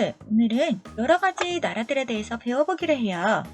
친구들, 오늘은 여러 가지 나라들에 대해서 배워보기로 해요.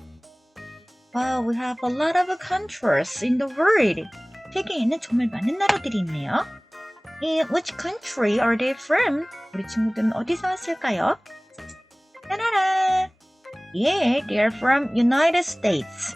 Wow, we have a lot of countries in the world. 세계에는 정말 많은 나라들이 있네요. In which country are they from? 우리 친구들은 어디서 왔을까요? 따라라! Yeah, they're from United States.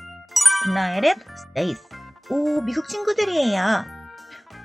United States. 오, 미국 친구들이에요.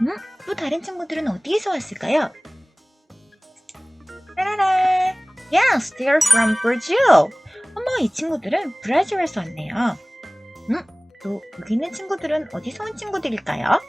음? 또 다른 친구들은 어디에서 왔을까요? Yes, they're from Brazil. 어머, 이 친구들은 브라질에서 왔네요. 음? 또 여기 있는 친구들은 어디서 온 친구들일까요?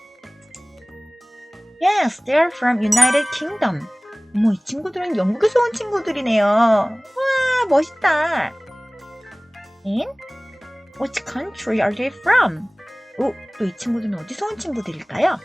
Yes, they're from United Kingdom. 어머, 이 친구들은 영국에서 온 친구들이네요. 와, 멋있다. In which country are they from? 오, 또 이 친구들은 어디서 온 친구들일까요?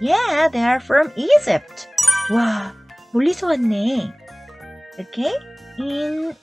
Yeah, they are from Egypt. 와, 멀리서 왔네. Okay. In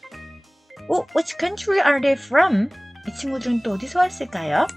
오, which country are they from? 이 친구들은 또 어디서 왔을까요?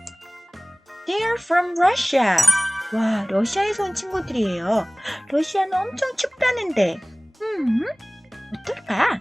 They are from Russia. 와, 러시아에서 온 친구들이에요. 러시아는 엄청 춥다는데. 음, 어떨까?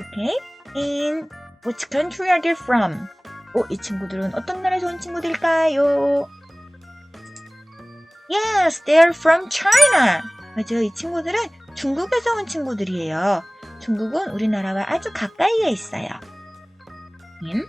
Okay. In which country are they from? 오, 이 친구들은 어떤 나라에서 온 친구들일까요? Yes, they are from China. 맞아요. 이 친구들은 중국에서 온 친구들이에요. 중국은 우리나라와 아주 가까이에 있어요. 음?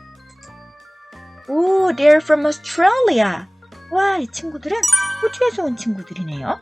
오, they're from Australia. 와, 이 친구들은 호주에서 온 친구들이네요.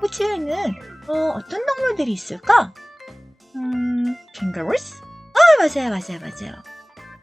호주에는 어, 떤 동물들이 있을까? 음, kangaroos? 아, 맞아요, 맞아요, 맞아요.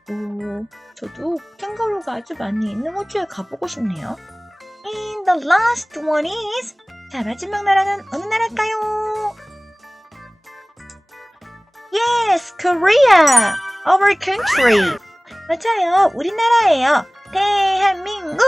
오, 저도 캥거루가 아주 많이 있는 호주에 가보고 싶네요. And the last one is 자, 마지막 나라는 어느 나라일까요? Yes, Korea, our country. 맞아요, 우리나라예요. 대한민국.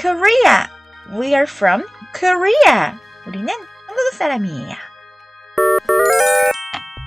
Korea. We are from Korea. 우리는 한국 사람이에요.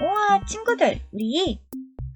우와, 친구들, 우리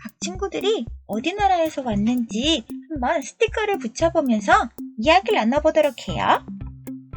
각 친구들이 어디 나라에서 왔는지 한번 스티커를 붙여보면서 이야기를 나눠보도록 해요.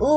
오,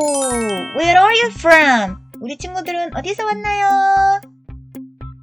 where are you from? 우리 친구들은 어디서 왔나요?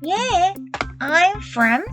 Yeah, I'm from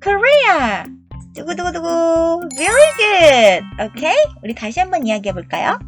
Korea. 두구두구두구. Very good. Okay? 우리 다시 한번 이야기해 볼까요?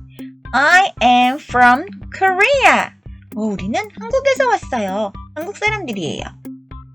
I am from Korea. 오, 우리는 한국에서 왔어요. 한국 사람들이에요.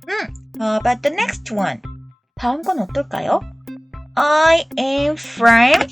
음, how about the next one? 다음 건 어떨까요? I am from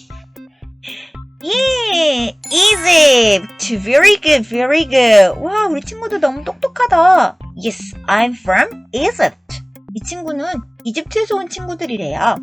Yeah, Egypt. Very good, very good. 와, 우리 친구들 너무 똑똑하다. Yes, I'm from Egypt. 이 친구는 이집트에서 온 친구들이래요.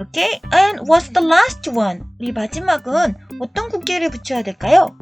Okay, and what's the last one? 우리 마지막은 어떤 국기를 붙여야 될까요?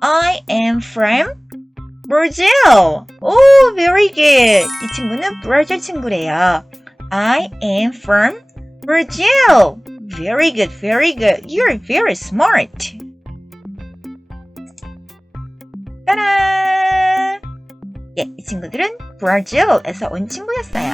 I am from Brazil. 오, very good. 이 친구는 브라질 친구래요. I am from Brazil. Very good, very good. You're very smart. 따란! 예, 이 친구들은 브라질에서 온 친구였어요.